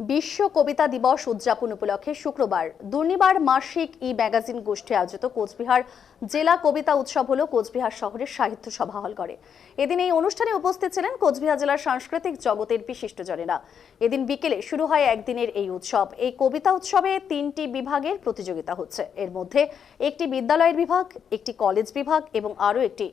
বিশ্ব কবিতা দিবস উদযাপন উপলক্ষে শুক্রবার, দুর্নিবার মাসিক ই ম্যাগাজিন গোষ্ঠী আয়োজিত কোচবিহার জেলা কবিতা উৎসব হল কোচবিহার শহরের সাহিত্য সভা হল করে এদিন এই অনুষ্ঠানে উপস্থিত ছিলেন কোচবিহার জেলার সাংস্কৃতিক জগতের বিশিষ্টজনেরা। এদিন বিকেলে শুরু হয় একদিনের এই উৎসব। এই কবিতা উৎসবে তিনটি বিভাগের প্রতিযোগিতা হচ্ছে। এর মধ্যে একটি বিদ্যালয়ের বিভাগ, একটি কলেজ বিভাগ এবং আরও একটি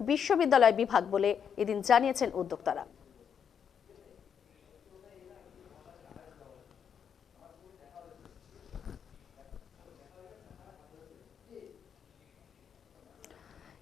বিশ্ববিদ্যালয় বিভাগ বলে এদিন জানিয়েছেন উদ্যোক্তারা।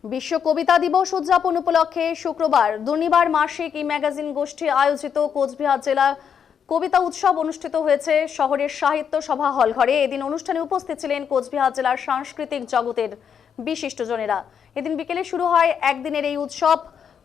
বিশ্ব কবিতা দিবস উদযাপন উপলক্ষে শুক্রবার, দুর্নিবার মাসিক ই ম্যাগাজিন গোষ্ঠী আয়োজিত কোচবিহার জেলা কবিতা উৎসব অনুষ্ঠিত হয়েছে। শহরের সাহিত্য সভা হল ঘরে এদিন অনুষ্ঠানে উপস্থিত ছিলেন কোচবিহার জেলার সাংস্কৃতিক জগতের বিশিষ্টজনেরা এদিন বিকেলে শুরু হয় একদিনের এই উৎসব।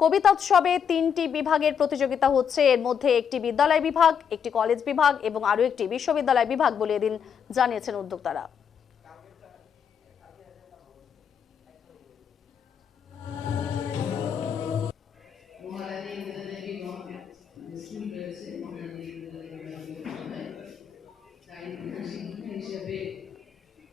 কবিতা উৎসবে তিনটি বিভাগের প্রতিযোগিতা হচ্ছে। এর মধ্যে একটি বিদ্যালয় বিভাগ, একটি কলেজ বিভাগ এবং আরও একটি বিশ্ববিদ্যালয় বিভাগ বলে এদিন জানিয়েছেন উদ্যোক্তারা।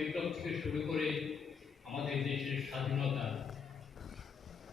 বিপ্লব থেকে শুরু করে আমাদের দেশের স্বাধীনতা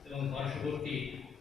এবং পার্শ্ববর্তী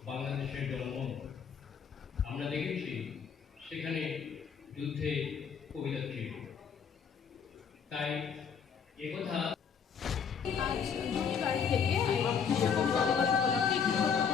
বাংলাদেশের জনমন আমরা দেখেছি সেখানে যুদ্ধে কবিতা ছিল। তাই একথা থেকে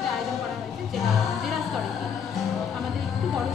আয়োজন করা হয়েছে আমাদের একটু বড়